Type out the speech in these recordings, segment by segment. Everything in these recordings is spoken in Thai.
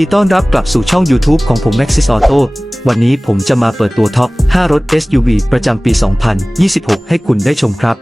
ดีต้อนรับกลับสู่ช่อง YouTube ของผม Maxis Auto วันนี้ผมจะมาเปิดตัวท็อป 5 รถ SUV ประจำปี 2026 ให้คุณได้ชมครับ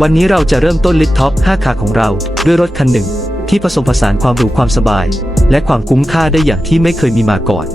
วันนี้เราจะเริ่มต้นลิสต์ท็อป 5 คาของเราด้วยรถคันหนึ่ง ที่ผสมผสานความหรูความสบาย และความคุ้มค่าได้อย่างที่ไม่เคยมีมาก่อน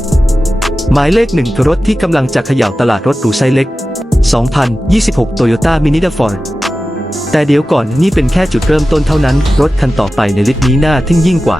หมายเลขหนึ่งคือรถที่กำลังจะเขย่าตลาดรถหรูไซส์เล็ก 2026 Toyota Mini d a f o r แต่เดี๋ยวก่อนนี่เป็นแค่จุดเริ่มต้นเท่านั้น รถคันต่อไปในลิสต์นี้น่าทึ่งยิ่งกว่า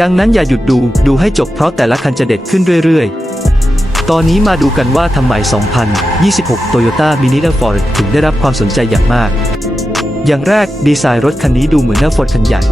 ดังนั้นอย่าหยุดดูดูให้จบเพราะแต่ละคันจะเด็ดขึ้นเรื่อยๆ ตอนนี้มาดูกันว่าทำไม 2026 Toyota Mini d a f o r ถึงได้รับความสนใจอย่างมาก อย่างแรกดีไซน์รถคันนี้ดูเหมือนน้าฟอร์ดคันใหญ่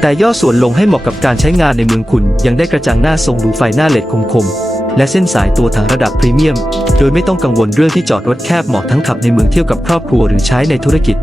แต่ย่อส่วนลงให้เหมาะกับการใช้งานในเมืองคุณ ยังได้กระจังหน้าทรงหรูไฟหน้าเลดคมๆ และเส้นสายตัวถังระดับพรีเมียม โดยไม่ต้องกังวลเรื่องที่จอดรถแคบเหมาะทั้งขับในเมืองเที่ยวกับครอบครัวหรือใช้ในธุรกิจ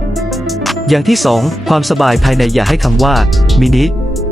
อย่างที่ 2 ความสบายภายในอย่าให้คำว่ามินิ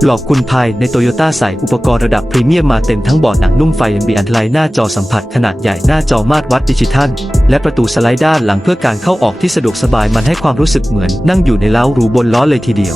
หลอกคุณภายในโตโยต้าใส่อุปกรณ์ระดับพรีเมียมมาเต็มทั้งเบาะหนังนุ่มไฟ MB อันไลหน้าจอสัมผัสขนาดใหญ่หน้าจอมาตรวัดดิจิทัล และประตูสไลด์ด้านหลังเพื่อการเข้าออกที่สะดวกสบายมันให้ความรู้สึกเหมือนนั่งอยู่ในเล้าหรูบนล้อเลยทีเดียว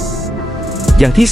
อย่างที่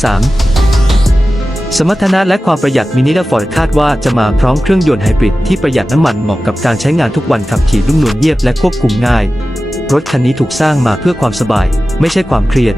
3สมรรถนะและความประหยัดมินิดาฟอร์ดคาดว่าจะมาพร้อมเครื่องยนต์ไฮบริดที่ประหยัดน้ำมันเหมาะกับการใช้งานทุกวันขับขี่นุ่มนวลเยียบและควบคุมง่าย รถคันนี้ถูกสร้างมาเพื่อความสบาย ไม่ใช่ความเครียด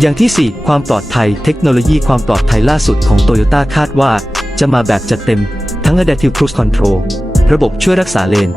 อย่างที่ 4 ความปลอดภัยเทคโนโลยีความปลอดภัยล่าสุดของโตโยต้าคาดว่า จะมาแบบจัดเต็ม ทั้ง Adaptive Cruise Control ระบบช่วยรักษาเลน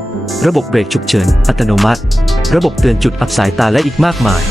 ระบบเบรกฉุกเฉิน อัตโนมัติ ระบบเตือนจุดอับสายตาและอีกมากมาย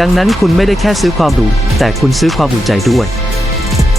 ดังนั้นคุณไม่ได้แค่ซื้อความรูแต่คุณซื้อความอุ่นใจด้วย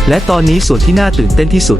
และตอนนี้ส่วนที่น่าตื่นเต้นที่สุด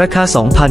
ราคา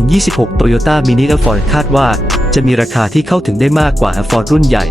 2026 Toyota Mini Alphard คาดว่า จะมีราคาที่เข้าถึงได้มากกว่า Alphard รุ่นใหญ่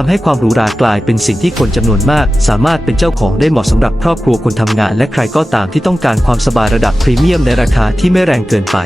ทำให้ความหรูหรากลายเป็นสิ่งที่คนจำนวนมาก สามารถเป็นเจ้าของได้เหมาะสำหรับครอบครัวคนทำงาน และใครก็ตามที่ต้องการความสบายระดับพรีเมียมในราคาที่ไม่แรงเกินไป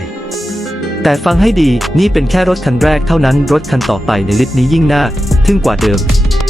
แต่ฟังให้ดีนี่เป็นแค่รถคันแรกเท่านั้น รถคันต่อไปในลิสต์นี้ยิ่งน่าทึ่งกว่าเดิม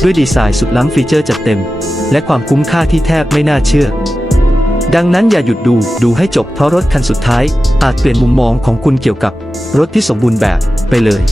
ด้วยดีไซน์สุดล้ำฟีเจอร์จัดเต็ม และความคุ้มค่าที่แทบไม่น่าเชื่อดังนั้นอย่าหยุดดูดูให้จบเพราะรถคันสุดท้าย อาจเปลี่ยนมุมมองของคุณเกี่ยวกับ รถที่สมบูรณ์แบบไปเลย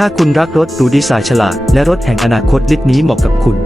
ถ้าคุณรักรถหรูดีไซน์ฉลาด และรถแห่งอนาคตลิสต์นี้เหมาะกับคุณ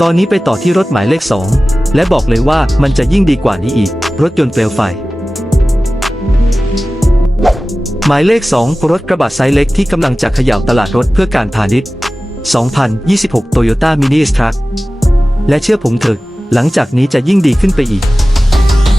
ตอนนี้ไปต่อที่รถหมายเลข 2 และบอกเลยว่ามันจะยิ่งดีกว่านี้อีก รถยนต์เปลวไฟ หมายเลข 2 รถกระบะไซส์เล็กที่กำลังจะเขย่าตลาดรถเพื่อการพาณิชย์ 2026 Toyota Mini Truck และเชื่อผมเถอะ หลังจากนี้จะยิ่งดีขึ้นไปอีก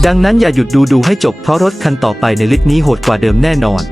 ดังนั้นอย่าหยุดดูดูให้จบเพราะรถคันต่อไปในลิสต์นี้โหดกว่าเดิมแน่นอน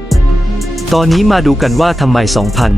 ตอนนี้มาดูกันว่าทำไม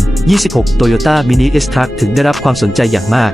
2026 Toyota Mini S-Truck ถึงได้รับความสนใจอย่างมาก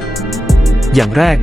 อย่างแรก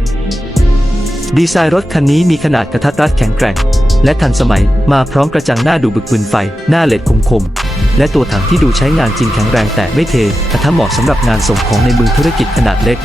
ดีไซน์รถคันนี้มีขนาดกระทัดรัดแข็งแกร่ง และทันสมัยมาพร้อมกระจังหน้าดูบึกบึนไฟ หน้าเหล็ดคมๆ และตัวถังที่ดูใช้งานจริงแข็งแรงแต่ไม่เทแต่ถ้าเหมาะสำหรับงานส่งของในเมืองธุรกิจขนาดเล็ก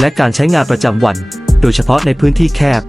และการใช้งานประจำวัน โดยเฉพาะในพื้นที่แคบ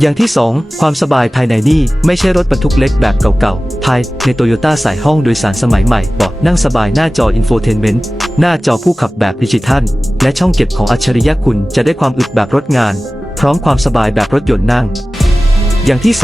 อย่างที่ 2 ความสบายภายในนี่ไม่ใช่รถบรรทุกเล็กแบบเก่าๆ ภายในโตโยต้าสายห้องโดยสารสมัยใหม่เบาะนั่งสบายหน้าจออินโฟเทนเมนต์หน้าจอผู้ขับแบบดิจิทัล และช่องเก็บของอัจฉริยะคุณจะได้ความอึดแบบรถงาน พร้อมความสบายแบบรถยนต์นั่ง อย่างที่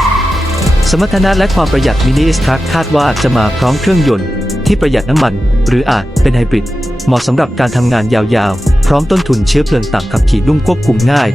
3 สมรรถนะและความประหยัดมินิสทรัคคาดว่าจะมาพร้อมเครื่องยนต์ที่ประหยัดน้ำมัน หรืออาจเป็นไฮบริดเหมาะสำหรับการทำงานยาวๆ พร้อมต้นทุนเชื้อเพลิงต่ำขับขี่นุ่มควบคุมง่าย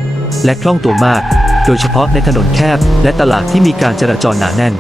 และคล่องตัวมาก ดยเฉพาะในถนนแคบ และตลาดที่มีการจราจรหนาแน่น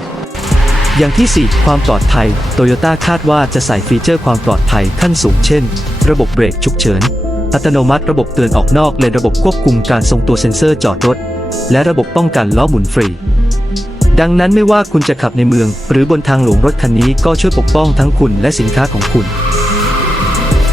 อย่างที่ 4 ความปลอดภัย โตโยต้าคาดว่าจะใส่ฟีเจอร์ความปลอดภัยขั้นสูงเช่น ระบบเบรกฉุกเฉิน อัตโนมัติระบบเตือนออกนอกเลนระบบควบคุมการทรงตัวเซ็นเซอร์จอดรถ และระบบป้องกันล้อหมุนฟรีดังนั้นไม่ว่าคุณจะขับในเมือง หรือบนทางหลวงรถคันนี้ก็ช่วยปกป้องทั้งคุณและสินค้าของคุณ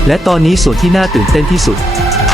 และตอนนี้ส่วนที่น่าตื่นเต้นที่สุด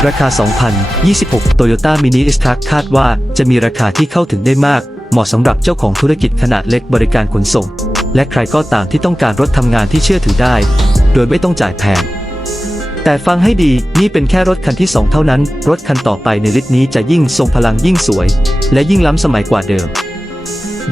ราคา 2026 Toyota Mini S-Truck คาดว่าจะมีราคาที่เข้าถึงได้มาก เหมาะสำหรับเจ้าของธุรกิจขนาดเล็กบริการขนส่ง และใครก็ตามที่ต้องการรถทำงานที่เชื่อถือได้ โดยไม่ต้องจ่ายแพง แต่ฟังให้ดีนี่เป็นแค่รถคันที่ 2 เท่านั้น รถคันต่อไปในลิสต์นี้จะยิ่งทรงพลังยิ่งสวย และยิ่งล้ำสมัยกว่าเดิม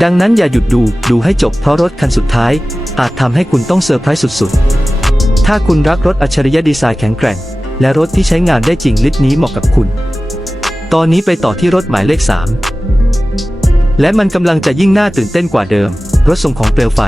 ดังนั้นอย่าหยุดดูดูให้จบเพราะรถคันสุดท้าย อาจทำให้คุณต้องเซอร์ไพรส์สุดๆ ถ้าคุณรักรถอัจฉริยะดีไซน์แข็งแกร่ง และรถที่ใช้งานได้จริงลิสต์นี้เหมาะกับคุณ ตอนนี้ไปต่อที่รถหมายเลข 3 และมันกำลังจะยิ่งน่าตื่นเต้นกว่าเดิม รถส่งของเปลวไฟ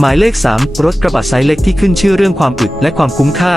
หมายเลข 3 รถกระบะไซส์เล็กที่ขึ้นชื่อเรื่องความอึดและความคุ้มค่า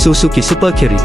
Suzuki Super Carry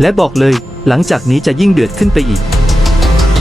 และบอกเลย หลังจากนี้จะยิ่งเดือดขึ้นไปอีก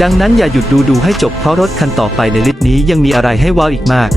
ดังนั้นอย่าหยุดดูดูให้จบเพราะรถคันต่อไปในลิสต์ นี้ยังมีอะไรให้ว้าวอีกมาก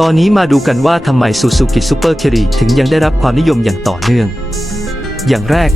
ตอนนี้มาดูกันว่าทำไม Suzuki Super Carry ถึงยังได้รับความนิยมอย่างต่อเนื่อง อย่างแรก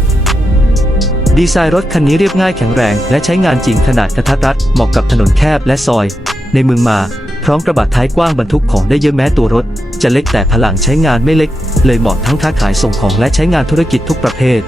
ดีไซน์รถคันนี้เรียบง่ายแข็งแรง และใช้งานจริงขนาดกระทัดรัดเหมาะกับถนนแคบและซอย ในเมืองมา พร้อมกระบะท้ายกว้างบรรทุกของได้เยอะแม้ตัวรถ จะเล็กแต่พลังใช้งานไม่เล็ก เลยเหมาะทั้งค้าขายส่งของและใช้งานธุรกิจทุกประเภท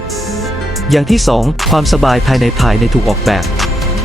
อย่างที่ 2 ความสบายภายในภายในถูกออกแบบ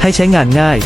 ให้ใช้งานง่าย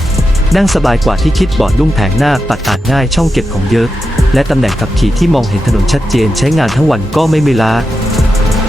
นั่งสบายกว่าที่คิดเบาะนุ่มแผงหน้าปัดอาดง่ายช่องเก็บของเยอะ และตำแหน่งขับขี่ที่มองเห็นถนนชัดเจนใช้งานทั้งวันก็ไม่เมื่อยล้า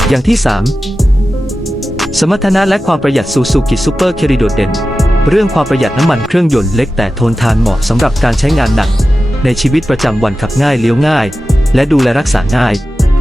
อย่างที่ 3 สมรรถนะและความประหยัดซูซูกิซูเปอร์เคริโดดเด่นเรื่องความประหยัดน้ำมันเครื่องยนต์เล็กแต่ทนทานเหมาะสำหรับการใช้งานหนัก ในชีวิตประจำวันขับง่ายเลี้ยวง่าย และดูแลรักษาง่าย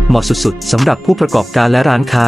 เหมาะสุดๆสำหรับผู้ประกอบการและร้านค้า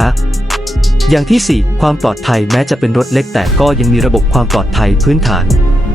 อย่างที่ 4 ความปลอดภัยแม้จะเป็นรถเล็กแต่ก็ยังมีระบบความปลอดภัยพื้นฐาน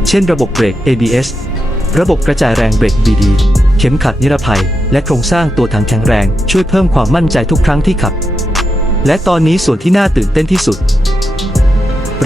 เช่นระบบเบรก ABS ระบบกระจายแรงเบรก BD เข็มขัดนิรภัย และโครงสร้างตัวถังแข็งแรงช่วยเพิ่มความมั่นใจทุกครั้งที่ขับ และตอนนี้ส่วนที่น่าตื่นเต้นที่สุด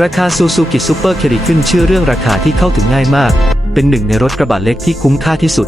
ราคา Suzuki Super Carry ขึ้นชื่อเรื่องราคาที่เข้าถึงง่ายมาก เป็นหนึ่งในรถกระบะเล็กที่คุ้มค่าที่สุด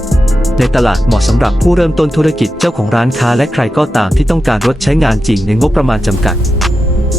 ในตลาดเหมาะสำหรับผู้เริ่มต้นธุรกิจเจ้าของร้านค้าและใครก็ตามที่ต้องการรถใช้งานจริงในงบประมาณจำกัด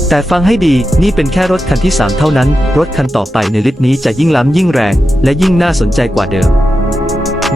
แต่ฟังให้ดีนี่เป็นแค่รถคันที่ 3 เท่านั้น รถคันต่อไปในลิสต์นี้จะยิ่งล้ำยิ่งแรง และยิ่งน่าสนใจกว่าเดิม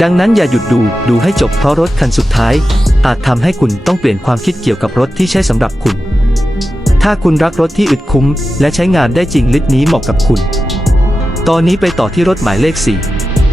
ดังนั้นอย่าหยุดดูดูให้จบเพราะรถคันสุดท้าย อาจทำให้คุณต้องเปลี่ยนความคิดเกี่ยวกับรถที่ใช่สำหรับคุณ ถ้าคุณรักรถที่อึดคุ้ม และใช้งานได้จริงลิสต์นี้เหมาะกับคุณ ตอนนี้ไปต่อที่รถหมายเลข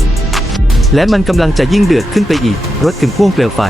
4 และมันกำลังจะยิ่งเดือดขึ้นไปอีก รถถึงพ่วงเปลวไฟ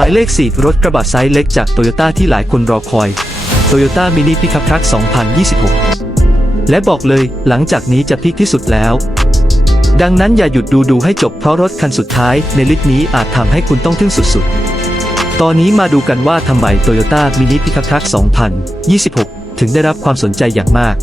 หมายเลข 4 รถกระบะไซส์เล็กจากโตโยต้าที่หลายคนรอคอย Toyota Mini Pickup Truck 2026 และบอกเลยหลังจากนี้จะพีคที่สุดแล้ว ดังนั้นอย่าหยุดดูดูให้จบเพราะรถคันสุดท้ายในลิสต์นี้อาจทำให้คุณต้องทึ่งสุดๆ ตอนนี้มาดูกันว่าทำไม Toyota Mini Pickup Truck 2026 ถึงได้รับความสนใจอย่างมาก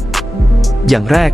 อย่างแรก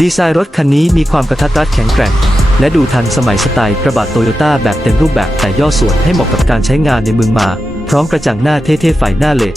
ดีไซน์รถคันนี้มีความกระทัดรัดแข็งแกร่ง และดูทันสมัยสไตล์กระบะโตโยต้าแบบเต็มรูปแบบแต่ย่อส่วนให้เหมาะกับการใช้งานในเมืองมา พร้อมกระจังหน้าเท่ๆไฟหน้าเลด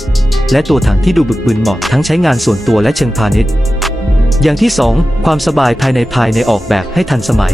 และตัวถังที่ดูบึกบึนเหมาะทั้งใช้งานส่วนตัวและเชิงพาณิชย์ อย่างที่ 2 ความสบายภายในภายในออกแบบให้ทันสมัย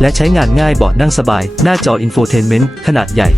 และใช้งานง่ายเบาะนั่งสบาย หน้าจออินโฟเทนเมนต์ขนาดใหญ่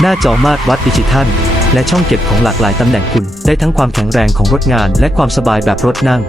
หน้าจอมาตรวัดดิจิทัล และช่องเก็บของหลากหลายตำแหน่งคุณ ได้ทั้งความแข็งแรงของรถงาน และความสบายแบบรถนั่ง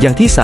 อย่างที่ 3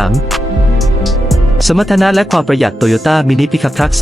สมรรถนะและความประหยัด Toyota Mini Pickup Truck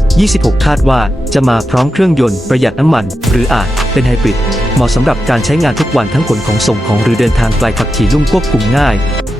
2026 คาดว่าจะมาพร้อมเครื่องยนต์ประหยัดน้ำมัน หรืออาจเป็นไฮบริด เหมาะสำหรับการใช้งานทุกวันทั้งขนของส่งของหรือเดินทางไกลขับขี่นุ่มควบคุมง่าย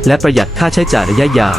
และประหยัดค่าใช้จ่ายระยะยาว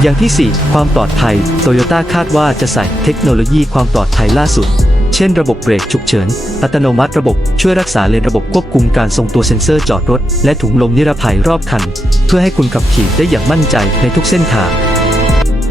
อย่างที่ 4 ความปลอดภัย Toyota คาดว่าจะใส่เทคโนโลยีความปลอดภัยล่าสุด เช่นระบบเบรกฉุกเฉิน อัตโนมัติระบบช่วยรักษาเลนระบบควบคุมการทรงตัวเซ็นเซอร์จอดรถ และถุงลมนิรภัยรอบคัน เพื่อให้คุณขับขี่ได้อย่างมั่นใจในทุกเส้นทาง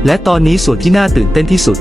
และตอนนี้ส่วนที่น่าตื่นเต้นที่สุด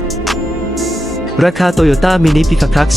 ราคา Toyota Mini Pickup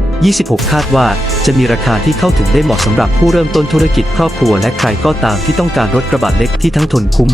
2026 คาดว่า จะมีราคาที่เข้าถึงได้เหมาะสำหรับผู้เริ่มต้นธุรกิจครอบครัวและใครก็ตามที่ต้องการรถกระบะเล็กที่ทั้งทนคุ้ม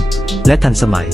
และทันสมัย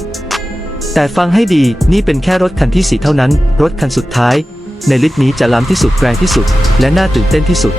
แต่ฟังให้ดีนี่เป็นแค่รถคันที่ 4 เท่านั้น รถคันสุดท้าย ในลิสต์นี้จะล้ำที่สุดแรงที่สุด และน่าตื่นเต้นที่สุด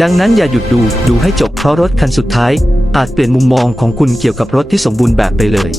ดังนั้นอย่าหยุดดูดูให้จบเพราะรถคันสุดท้าย อาจเปลี่ยนมุมมองของคุณเกี่ยวกับรถที่สมบูรณ์แบบไปเลย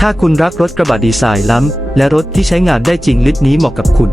ถ้าคุณรักรถกระบะดีไซน์ล้ำ และรถที่ใช้งานได้จริงลิสต์นี้เหมาะกับคุณ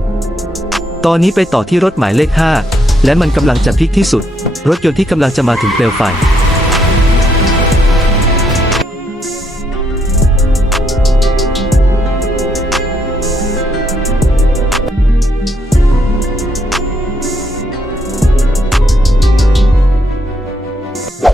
ตอนนี้ไปต่อที่รถหมายเลข 5 และมันกำลังจะพิกที่สุด รถยนต์ที่กำลังจะมาถึงเปลวไฟ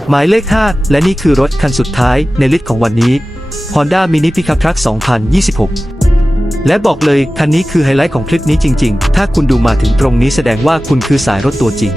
หมายเลข 5 และนี่คือรถคันสุดท้ายในลิสต์ของวันนี้ Honda Mini Pickup Truck 2026 และบอกเลยคันนี้คือไฮไลท์ของคลิปนี้จริง ๆ ถ้าคุณดูมาถึงตรงนี้แสดงว่าคุณคือสายรถตัวจริง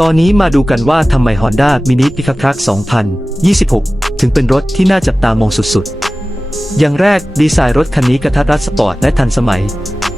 ตอนนี้มาดูกันว่าทำไม Honda Mini Pickup Truck 2026 ถึงเป็นรถที่น่าจับตามองสุดๆ อย่างแรกดีไซน์รถคันนี้กระทัดรัดสปอร์ตและทันสมัย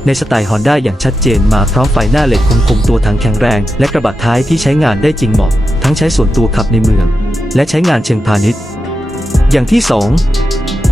ในสไตล์ Honda อย่างชัดเจนมาพร้อมไฟหน้าเหล็กคมคมตัวถังแข็งแรง และกระบะท้ายที่ใช้งานได้จริงเหมาะ ทั้งใช้ส่วนตัวขับในเมือง และใช้งานเชิงพาณิชย์ อย่างที่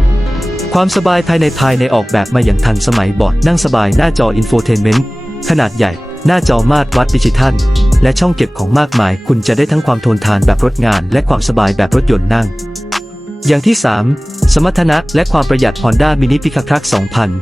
2 ความสบายภายในภายในออกแบบมาอย่างทันสมัยเบาะนั่งสบายหน้าจออินโฟเทนเมนต์ขนาดใหญ่ หน้าจอมาตรวัดดิจิทัล และช่องเก็บของมากมาย คุณจะได้ทั้งความทนทานแบบรถงาน และความสบายแบบรถยนต์นั่ง อย่างที่ 3 สมรรถนะและความประหยัด Honda Mini p i c a c r u x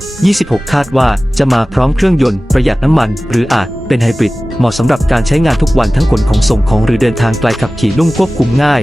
2026 คาดว่าจะมาพร้อมเครื่องยนต์ประหยัดน้ำมัน หรืออาจเป็นไฮบริดเหมาะสำหรับการใช้งานทุกวันทั้งขนของส่งของหรือเดินทางไกลขับขี่นุ่มควบคุมง่าย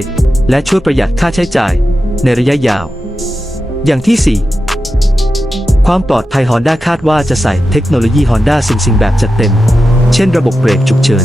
และช่วยประหยัดค่าใช้จ่าย ในระยะยาว อย่างที่ 4 ความปลอดภัย Honda คาดว่าจะใส่เทคโนโลยี Honda สิ่งสิ่งแบบจัดเต็ม เช่นระบบเบรกฉุกเฉิน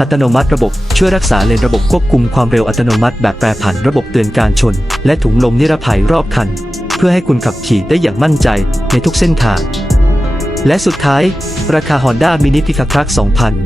อัตโนมัติระบบช่วยรักษาเลนระบบควบคุมความเร็วอัตโนมัติแบบแปรผันระบบเตือนการชน และถุงลมนิรภัยรอบคัน เพื่อให้คุณขับขี่ได้อย่างมั่นใจในทุกเส้นทาง และสุดท้าย ราคา Honda Mini p i c a c r u x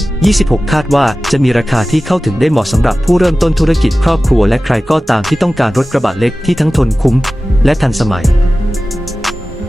2026 คาดว่าจะมีราคาที่เข้าถึงได้เหมาะสำหรับผู้เริ่มต้นธุรกิจครอบครัวและใครก็ตามที่ต้องการรถกระบะเล็กที่ทั้งทนคุ้ม และทันสมัย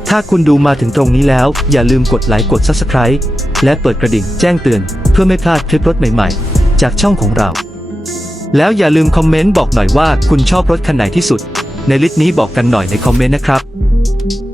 ถ้าคุณดูมาถึงตรงนี้แล้ว อย่าลืมกดไลค์กด Subscribe และเปิดกระดิ่งแจ้งเตือน เพื่อไม่พลาดคลิปรถใหม่ๆ จากช่องของเรา แล้วอย่าลืมคอมเมนต์บอกหน่อยว่าคุณชอบรถคันไหนที่สุด ในลิสต์นี้บอกกันหน่อยในคอมเมนต์นะครับ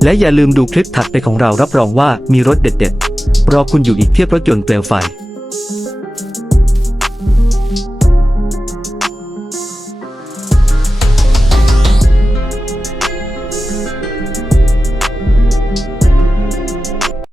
และอย่าลืมดูคลิปถัดไปของเรารับรองว่ามีรถเด็ดๆ รอคุณอยู่อีกเทียบรถยนต์เปลวไฟ